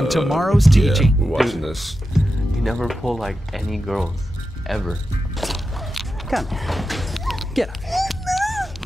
on uh, tomorrow's teaching. We're watching this. You never pull like any girls, ever. Come. Get up.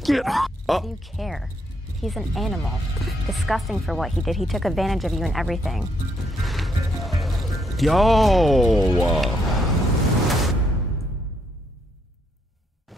Get up. Why do you care? He's an animal. Disgusting for what he did. He took advantage of you and everything. Yo.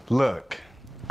Look,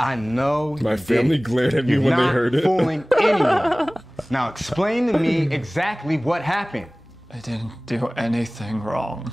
I know My family glared at me You're when they heard it. fooling anyone. now explain to me exactly what happened. I didn't do anything wrong.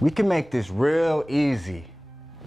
We can make this real easy,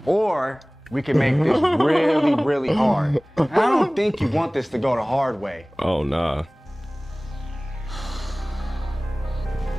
or we can make this really, really hard. I don't think you want this to go the hard way. Oh nah.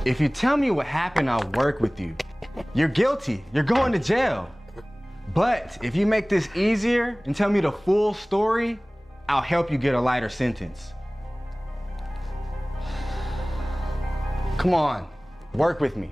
If you tell me what happened, I'll work with you. You're guilty. You're going to jail. But if you make this easier and tell me the full story, I'll help you get a lighter sentence. Come on, work with me.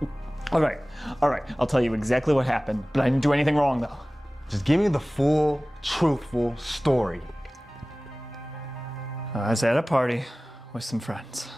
All right, all right. I'll tell you exactly what happened, but I didn't do anything wrong though. Just give me the full, truthful story. I was at a party with some friends.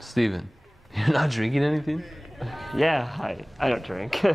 Steven, you're not drinking anything? Yeah, I, I don't drink.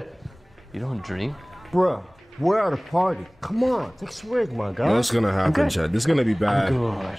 You don't drink? Bruh, we're at a party. Come on, take a swig, my guy. What's gonna happen, Chad? This is gonna be bad. Good.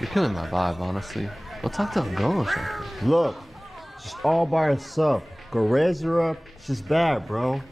You're killing my vibe, honestly. Go talk to a girl or something. Look, she's all by herself. Go raise her up. She's bad, bro.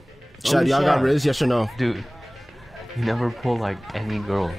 Chad, y'all got shot. Riz? Yes or no? Dude, you never pull like any girls,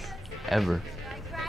ever.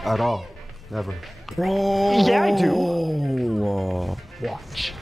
At all. Never. Bro. Yeah, I do. Oh. Watch.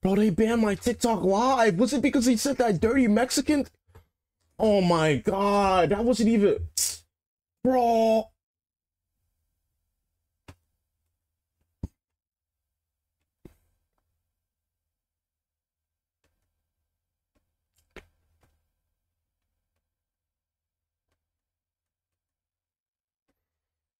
Bro, they banned my TikTok live. Was it because he said that dirty Mexican? Oh my god, that wasn't even. Bro.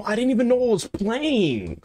I didn't even know it was playing.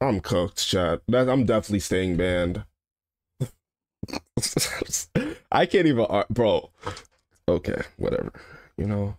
I'm cooked, chat. That, I'm definitely staying banned. I can't even, ar- bro. Okay, whatever. You know.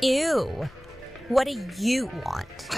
Ew. What do you want?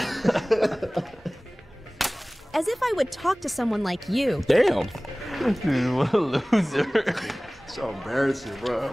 As if I would talk to someone like you. Damn. Dude, what a loser. So embarrassing, bro.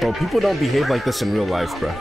Bro, people don't behave like this in real life, bro.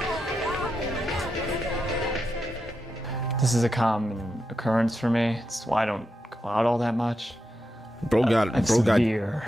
This is a common occurrence for me. It's why I don't go out all that much. Bro got, I have bro got, severe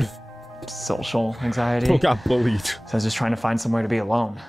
social anxiety. bro got bullied. So I was just trying to find somewhere to be alone.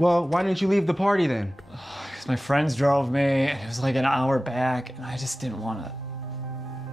Well, why didn't you leave the party then? Because my friends drove me, and it was like an hour back, and I just didn't want to.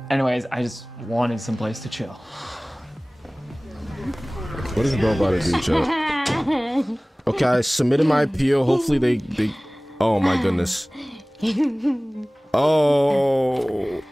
Anyways, I just wanted someplace to chill. What is bro about to do, chat? Okay, I submitted my appeal. Hopefully they, they. Oh my goodness. Oh.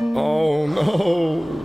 Oh no.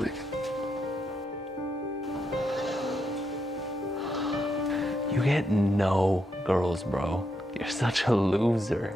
Get no girls, bro. You're such a loser.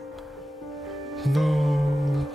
No.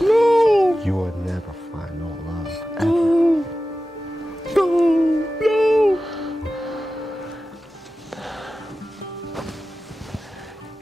No. You will never find no love. No. No. No.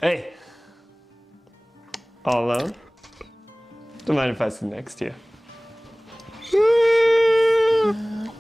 Hey! All alone? Don't mind if I sit next to you.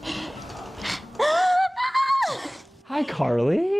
Hi, Carly.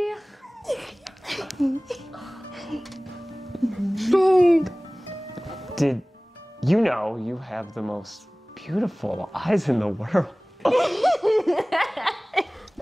The most beautiful eyes in the world?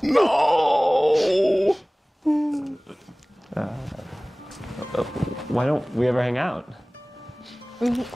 No. Uh, why don't we ever hang out? Do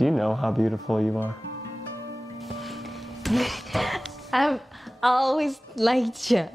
you know how beautiful you are? I've always liked you.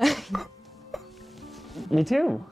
Me too.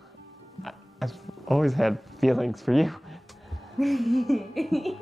I've always had feelings for you.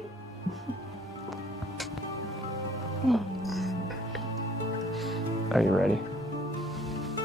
Are you ready?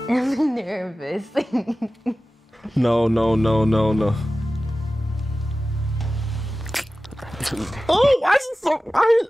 I'm nervous. No, no, no, no, no. oh, why is it so? Why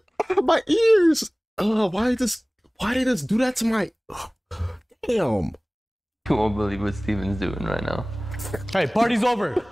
my ears? Uh, why does why did this do that to my? Damn. You won't believe what Steven's doing right now. Hey, party's over.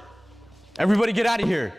Everybody get out of here.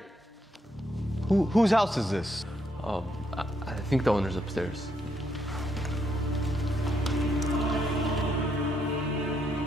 Who, whose house is this? Oh, I, I think the owner's upstairs.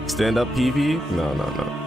Stand up, PV? No, no, no.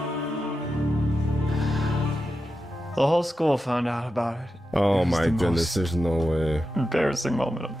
The whole school found out about it. Oh It my the goodness, there's no way. Embarrassing moment.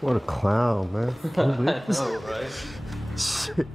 What a clown, man. Can you believe this? Shit.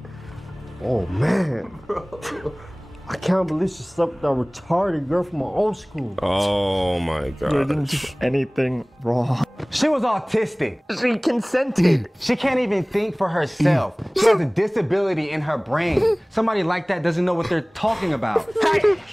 Oh man. I can't believe she slept with that retarded girl from my old school. Oh my god. didn't do anything wrong. She was autistic. She consented. She can't even think for herself. She has a disability in her brain. Somebody like that doesn't know what they're talking about. Hey!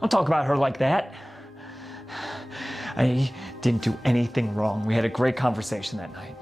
Don't talk about her like that. I didn't do anything wrong. We had a great conversation that night.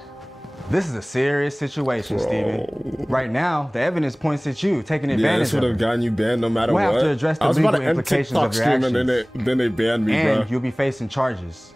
This is a serious situation, Steven. Right now, the evidence points at you taking Yeah, advantage this would have gotten you banned no matter We'll what. have to address the I was about to legal implications of your stream and then they, then they banned me, and bro. you'll be facing charges.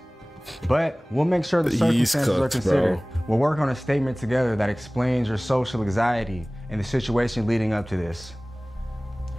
But we'll make sure the circumstances are considered. bro. We'll work on a statement together that explains your social anxiety and the situation leading up to this.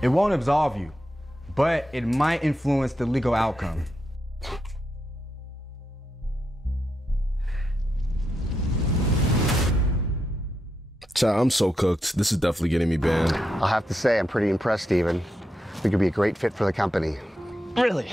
It won't absolve you, but it might influence the legal outcome. Chat, I'm so cooked. This is definitely getting me banned. I'll have to say, I'm pretty impressed, Steven. We could be a great fit for the company. Really?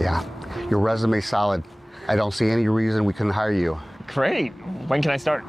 Yeah, your resume's solid. I don't see any reason we couldn't hire you. Great. When can I start?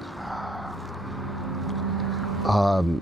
Um,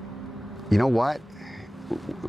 you know what?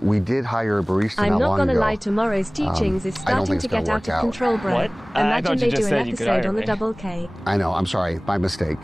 We did hire a barista I'm not not long gonna ago. lie, tomorrow's teachings Um, is I don't starting think to it's get out work of out. control, bro. What? I Imagine thought you they just do said an episode on the double K. I know, I'm sorry, my mistake.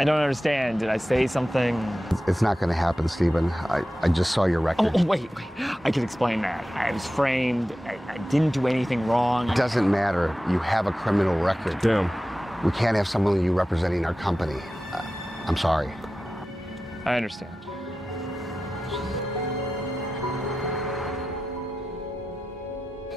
I don't understand. Did I say something? It's not gonna happen, Steven. I, I just saw your record. Oh, oh, wait, wait. I can explain that. I was framed. I, I didn't do anything wrong. It doesn't matter. You have a criminal record. Damn. We can't have someone like you representing our company. Uh, I'm sorry. I understand.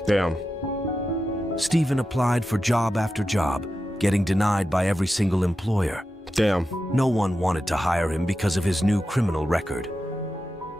Damn. Stephen applied for job after job, getting denied by every single employer. Damn. No one wanted to hire him because of his new criminal record.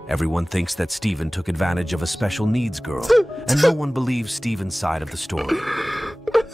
Everyone thinks that Stephen took advantage of a special needs girl, and no one believes Stephen's side of the story.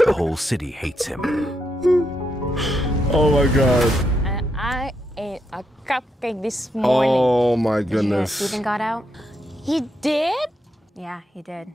The whole city hates him. Oh my god. And I ate a cupcake this oh morning. Oh my Did you hear goodness. Steven got out? He did? Yeah, he did.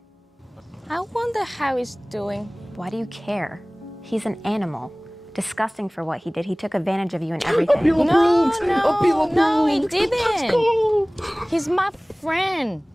I wonder how he's doing. Why do you care? He's an animal. Disgusting for what he did. He took advantage of you and everything. No, no, no, he didn't. He's my friend.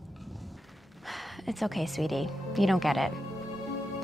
It's okay, sweetie. You don't get it.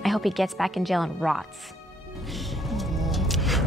I hope he gets back in jail and rots.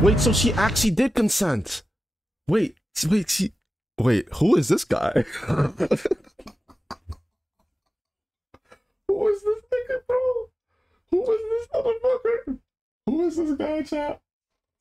Wait, so she actually did consent. Wait, wait, she. Wait, who is this guy? who is this nigga, bro? Who is this motherfucker? Who is this guy, chat?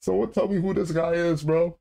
Someone tell me who this guy is, bro.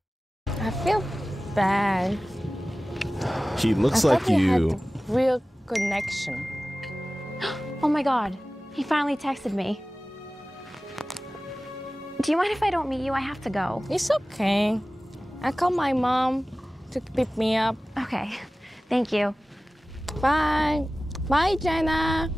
I feel bad. He looks I like thought had you. real connection. Oh my god. He finally texted me. Do you mind if I don't meet you? I have to go. It's okay. I called my mom to pick me up. Okay. Thank you. Bye. Bye, Jenna.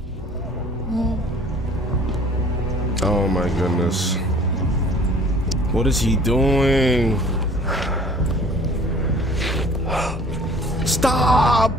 Oh my goodness. What is he doing? Stop!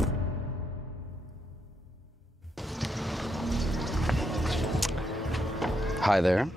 Hi there.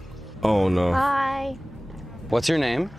Oh no. Hi. What's your name?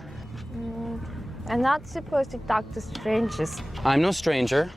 Mm, I'm not supposed to talk to strangers. I'm no stranger.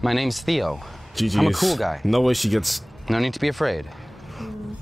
My name's Theo. GG's. I'm a cool guy. No way she gets. No need to be afraid. Mm.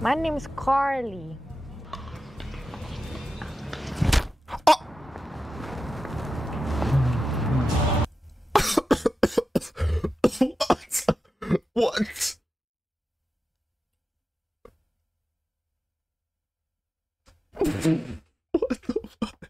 My name is Carly. what the fuck?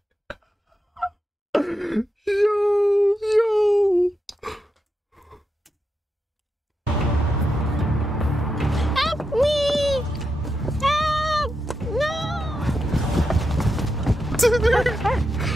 yo, yo. Help me! Help! No!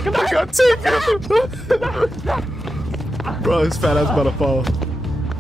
Come on! I got taken! Bro, his fat ass about to fall.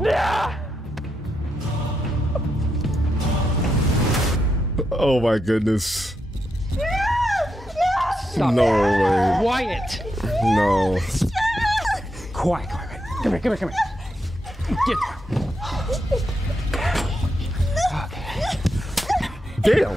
Yeah! Oh my goodness. Stop no it. way. Quiet. No. Quiet, quiet, quiet. Come here, come here, come here. Get Damn.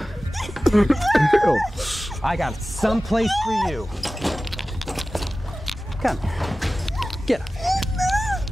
Damn. I got someplace for you. Come. Get up.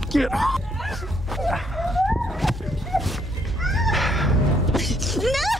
Get up.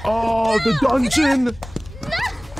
Oh, the dungeon.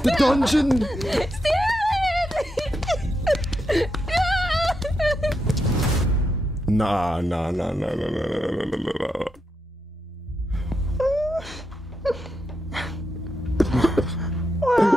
The dungeon. Nah, nah, nah, nah, nah, nah, nah, nah, nah, nah.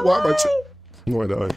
Why am I? Ch- Why not?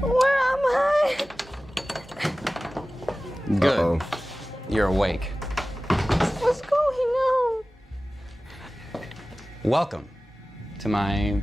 Where am I? Good. You're awake. What's going on? Welcome to my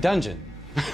dungeon.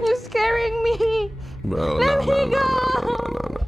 You're scaring me. No, Let no, me no, go.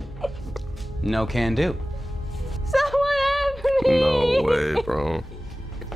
No can do. Someone help me. No way, bro.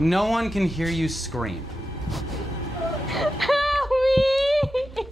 No one can hear you scream. Help me.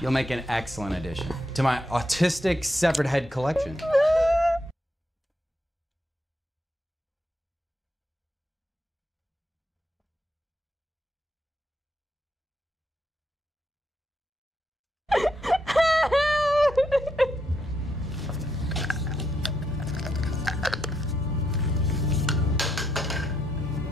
You'll make an excellent addition to my autistic severed head collection.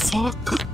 fuck?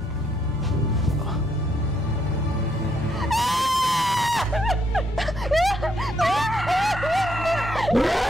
Ah!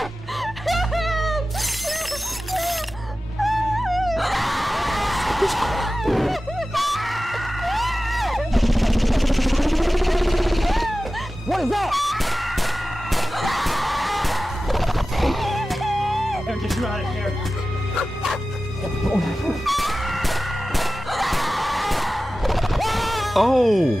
Oh.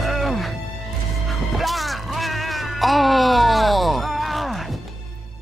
Ah. Oh.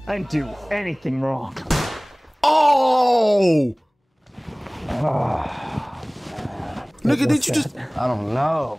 I didn't do anything wrong. Oh. Ah. Nigga, did you just? I don't know.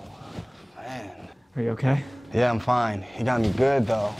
Man. Are you okay? Yeah, I'm fine. He got me good though.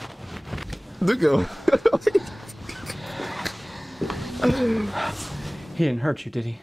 Nigga. He didn't hurt you, did he?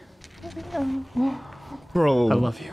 Bro. I love you.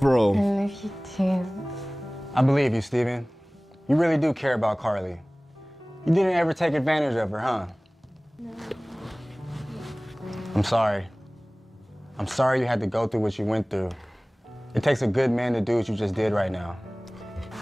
Bro. I love you too. I believe you, Steven. You really do care about Carly. You didn't ever take advantage of her, huh? No. I'm sorry. I'm sorry you had to go through what you went through. It takes a good man to do what you just did right now.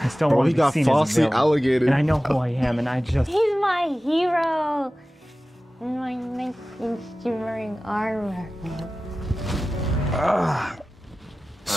I still Bro, want he to be got seen as a falsely villain. alligated. And I know who I am, and I just. He's my hero. My nice and shimmering armor. See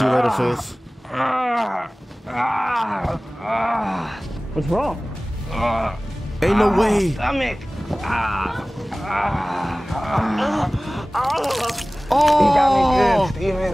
you later, Faith. What's wrong? Ain't no way. Stomach. Oh. He got me good, oh. Steven.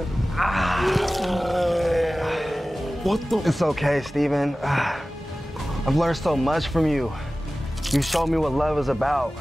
What the? It's okay, Steven. I've learned so much from you. You showed me what love is about.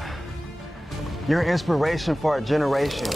You're inspiration for our generation.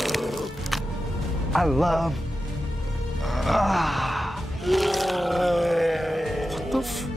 I love. What the? F-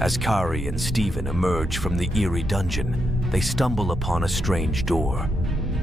As Kari and Stephen emerge from the eerie dungeon, they stumble upon a strange door.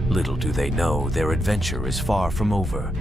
Little do they know their adventure is far from over.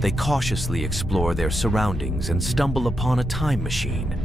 They cautiously explore their surroundings and stumble upon a time machine.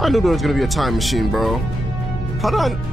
I knew there was gonna be a time machine, bro. How on. I...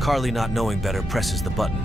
Carly, not knowing better, presses the button.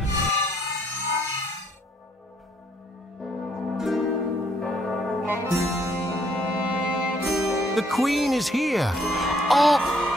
The Queen is here. Oh!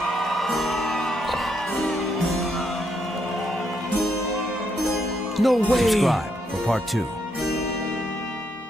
No way. Subscribe for part two.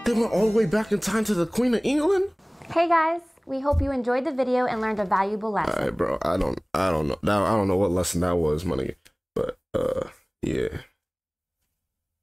They went all the way back in time to the Queen of England? Hey guys, we hope you enjoyed the video and learned a valuable lesson. Alright, bro. I don't I don't know. Now I don't know what lesson that was, money. But uh yeah.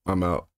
I'm out.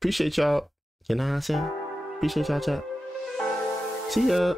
Appreciate y'all. You know what I'm saying? Appreciate y'all chat. See ya.